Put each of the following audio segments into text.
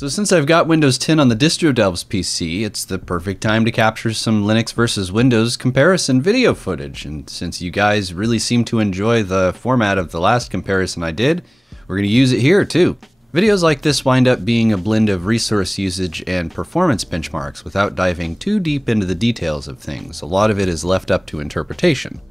So since I've got Windows 10 on the DistroDelves PC, it's the perfect time to capture some Linux versus Windows comparison video footage. And since you guys really seem to enjoy the format of the last comparison I did, we're going to use it here too. Videos like this wind up being a blend of resource usage and performance benchmarks without diving too deep into the details of things. A lot of it is left up to interpretation.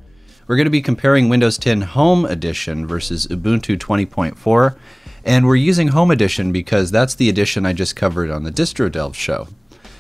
We're going to be comparing Windows 10 Home Edition versus Ubuntu 20.4 and we're using Home Edition because that's the edition I just covered on the DistroDelves show.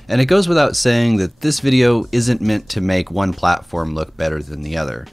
And it goes without saying that this video isn't meant to make one platform look better than the other.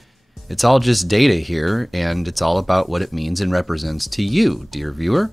It's all just data here, and it's all about what it means and represents to you, dear viewer.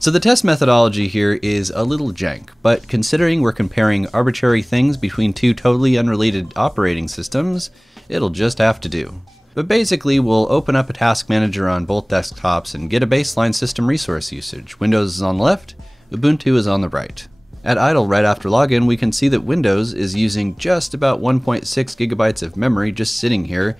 So the test methodology here is a little jank, but considering we're comparing arbitrary things between two totally unrelated operating systems, it'll just have to do. But basically, we'll open up a task manager on both desktops and get a baseline system resource usage. Windows is on the left, Ubuntu is on the right. At idle right after login, we can see that Windows is using just about 1.6 gigabytes of memory just sitting here,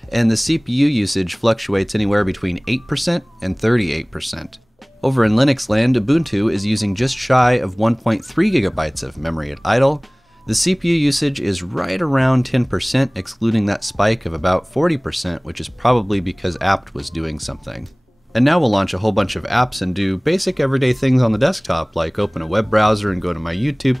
and the CPU usage fluctuates anywhere between 8% and 38%. Over in Linux land, Ubuntu is using just shy of 1.3 gigabytes of memory at idle, the CPU usage is right around 10%, excluding that spike of about 40%, which is probably because apt was doing something. And now we'll launch a whole bunch of apps and do basic everyday things on the desktop, like open a web browser and go to my YouTube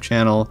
channel,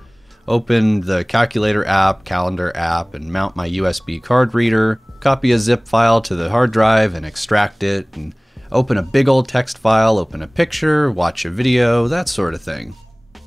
open the calculator app, calendar app, and mount my USB card reader, copy a zip file to the hard drive and extract it, and open a big old text file, open a picture, watch a video, that sort of thing.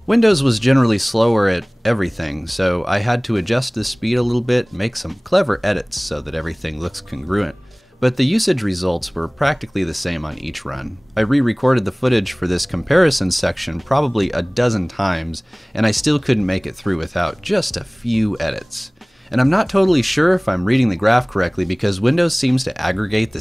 Windows was generally slower at everything, so I had to adjust the speed a little bit, make some clever edits so that everything looks congruent. But the usage results were practically the same on each run. I re-recorded the footage for this comparison section probably a dozen times, and I still couldn't make it through without just a few edits. And I'm not totally sure if I'm reading the graph correctly because Windows seems to aggregate the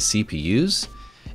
CPUs,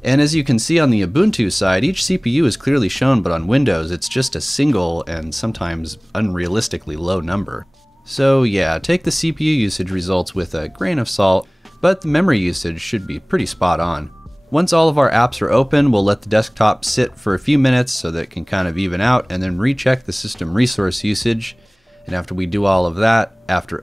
and as you can see on the Ubuntu side, each CPU is clearly shown, but on Windows it's just a single and sometimes unrealistically low number. So yeah, take the CPU usage results with a grain of salt, but the memory usage should be pretty spot on. Once all of our apps are open, we'll let the desktop sit for a few minutes so that it can kind of even out and then recheck the system resource usage. And after we do all of that, after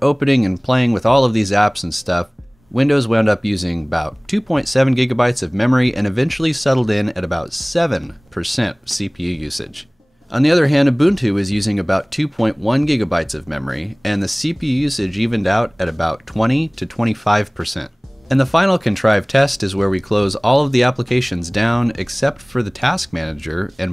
opening and playing with all of these apps and stuff, Windows wound up using about 2.7 gigabytes of memory and eventually settled in at about 7% CPU usage. On the other hand, Ubuntu is using about 2.1 gigabytes of memory, and the CPU usage evened out at about 20 to 25%. And the final contrived test is where we close all of the applications down except for the task manager and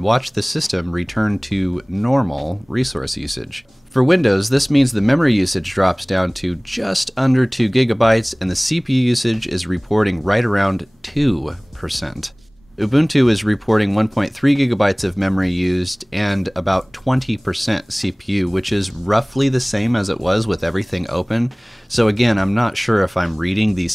watch the system return to normal resource usage. For Windows, this means the memory usage drops down to just under 2 gigabytes and the CPU usage is reporting right around 2%. Ubuntu is reporting 1.3 gigabytes of memory used and about 20% CPU, which is roughly the same as it was with everything open. So again, I'm not sure if I'm reading these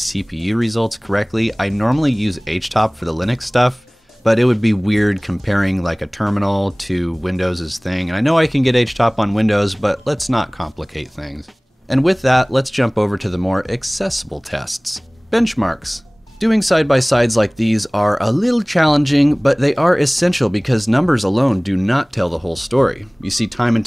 CPU results correctly. I normally use HTOP for the Linux stuff, but it would be weird comparing like a terminal to Windows's thing. And I know I can get HTOP on Windows, but let's not complicate things. And with that, let's jump over to the more accessible tests. Benchmarks. Doing side-by-sides like these are a little challenging, but they are essential because numbers alone do not tell the whole story. You see time and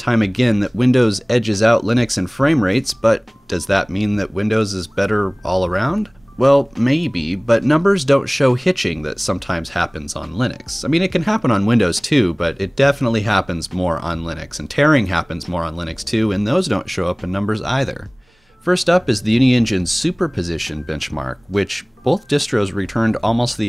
time again that Windows edges out Linux in frame rates, but does that mean that Windows is better all around? Well, maybe, but numbers don't show hitching that sometimes happens on Linux. I mean, it can happen on Windows too, but it definitely happens more on Linux, and tearing happens more on Linux too, and those don't show up in numbers either. First up is the Unigine Superposition benchmark, which both distros returned almost the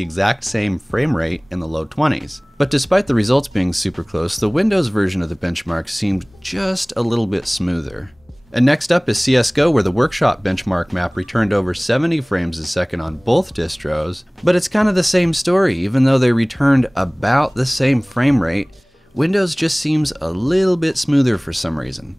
exact same frame rate in the low 20s. But despite the results being super close, the Windows version of the benchmark seemed just a little bit smoother. And next up is CSGO, where the workshop benchmark map returned over 70 frames a second on both distros. But it's kind of the same story, even though they returned about the same frame rate, Windows just seems a little bit smoother for some reason.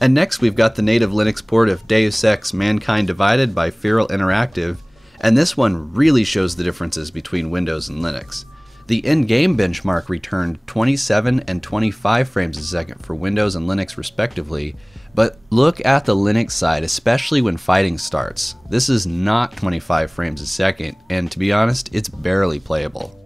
And next we've got the native Linux port of Deus Ex Mankind Divided by Feral Interactive, and this one really shows the differences between Windows and Linux. The in-game benchmark returned 27 and 25 frames a second for Windows and Linux respectively, but look at the Linux side, especially when fighting starts. This is not 25 frames a second, and to be honest, it's barely playable.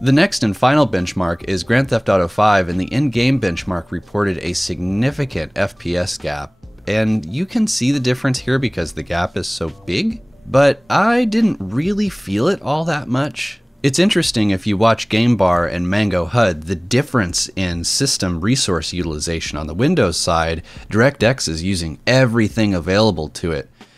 The next and final benchmark is Grand Theft Auto 5, and the in game benchmark reported a significant FPS gap. And you can see the difference here because the gap is so big, but I didn't really feel it all that much. It's interesting if you watch GameBar and Mango HUD, the difference in system resource utilization on the Windows side, DirectX is using everything available to it.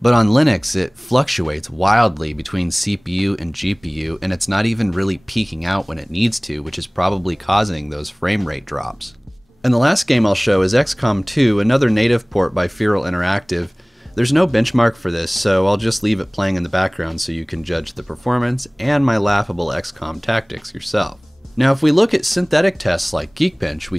But on Linux, it fluctuates wildly between CPU and GPU, and it's not even really peaking out when it needs to, which is probably causing those frame rate drops. And the last game I'll show is XCOM 2, another native port by Feral Interactive. There's no benchmark for this, so I'll just leave it playing in the background so you can judge the performance and my laughable XCOM tactics yourself. Now, if we look at synthetic tests like Geekbench, we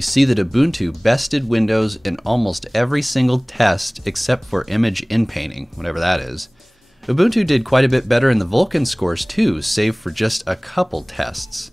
see that Ubuntu bested Windows in almost every single test except for image inpainting, whatever that is. Ubuntu did quite a bit better in the Vulkan scores too, save for just a couple tests.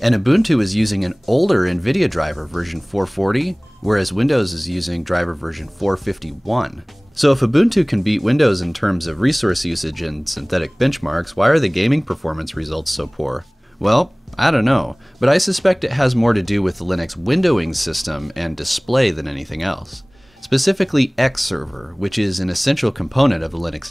And Ubuntu is using an older NVIDIA driver, version 440, whereas Windows is using driver version 451. So if Ubuntu can beat Windows in terms of resource usage and synthetic benchmarks, why are the gaming performance results so poor? Well, I don't know, but I suspect it has more to do with the Linux windowing system and display than anything else. Specifically Xserver, which is an essential component of the Linux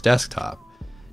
desktop.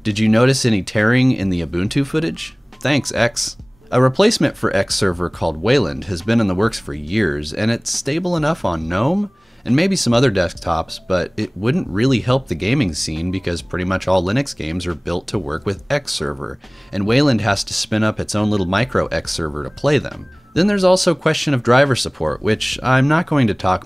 Did you notice any tearing in the Ubuntu footage? Thanks, X. A replacement for X server called Wayland has been in the works for years, and it's stable enough on GNOME, and maybe some other desktops, but it wouldn't really help the gaming scene because pretty much all Linux games are built to work with X server, and Wayland has to spin up its own little micro X server to play them. Then there's also question of driver support, which I'm not going to talk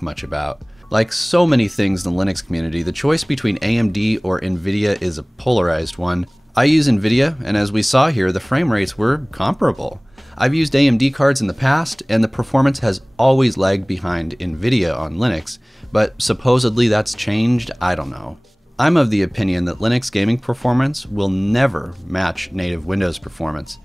much about. Like so many things in the Linux community, the choice between AMD or Nvidia is a polarized one. I use Nvidia, and as we saw here, the frame rates were comparable. I've used AMD cards in the past, and the performance has always lagged behind NVIDIA on Linux, but supposedly that's changed, I don't know. I'm of the opinion that Linux gaming performance will never match native Windows performance.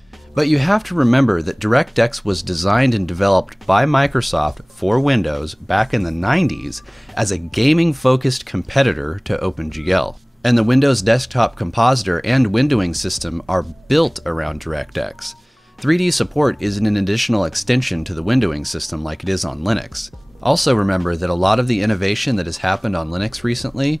But you have to remember that DirectX was designed and developed by Microsoft for Windows back in the 90s as a gaming focused competitor to OpenGL. And the Windows Desktop Compositor and windowing system are built around DirectX. 3D support isn't an additional extension to the windowing system like it is on Linux. Also remember that a lot of the innovation that has happened on Linux recently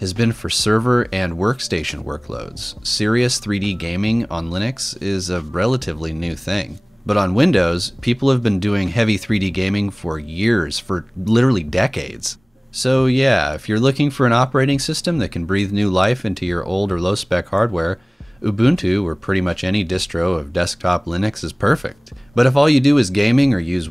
has been for server and workstation workloads. Serious 3D gaming on Linux is a relatively new thing. But on Windows, people have been doing heavy 3D gaming for years, for literally decades. So yeah, if you're looking for an operating system that can breathe new life into your old or low spec hardware, Ubuntu or pretty much any distro of desktop Linux is perfect. But if all you do is gaming or use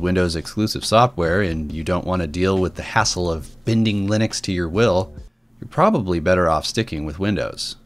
Windows exclusive software and you don't want to deal with the hassle of bending Linux to your will, you're probably better off sticking with Windows.